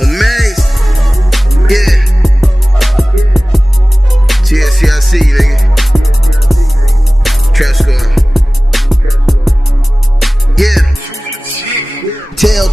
Amazed. Yeah.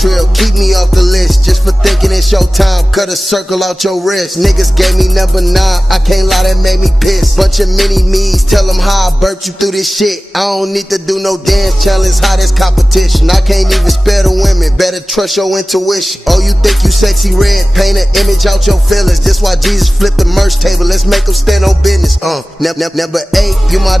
Keep me off the list. Just for thinking it's your time, cut a circle out your wrist. Niggas gave me number nine, I can't lie, that made me piss. Bunch of mini me's, tell them how I burped you through this shit. I don't need to do no dance challenge, how this competition. I can't even spare the women, better trust your intuition. Oh, you think you sexy red? Paint an image out your feelings. This why Jesus flipped the merch table, let's make them stand on business. Uh, number eight, you my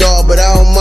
dog, but I don't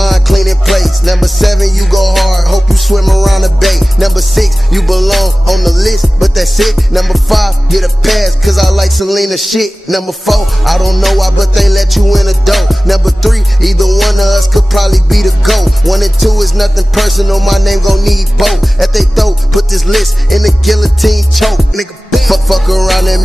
plates. Number seven, you go hard, hope you swim around the bay. Number six, you belong on the list, but that's it. Number five, get a pass, cause I like Selena shit. Number four, I don't know why, but they let you in the door. Number three, either one of us could probably be the GOAT. One and two is nothing personal, my name gon' need both. At they throat, put this list in the guillotine choke. Nigga,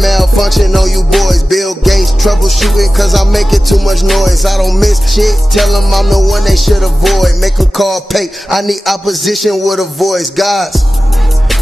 malfunction on you boys. Bill Gates troubleshooting cause I make it too much noise. I don't miss shit. Tell them I'm the one they should avoid. Make them call pay. I need opposition with a voice. Guys.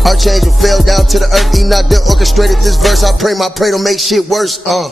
Archangel fell down to the earth. He not done orchestrated this verse. I pray my pray to make shit worse. Uh.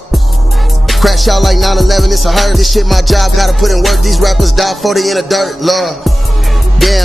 Crash out like 9-11, it's a hurt. This shit my job, gotta put in work. These rappers die for they in the dirt, Lord.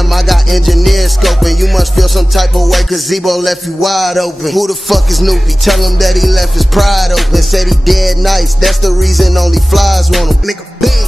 Damn, I got engineers scoping. You must feel some type of way, cause Zebo left you wide open. Who the fuck is Noopy? Tell him that he left his pride open. Said he dead nice, that's the reason only flies want him. Nigga, boom.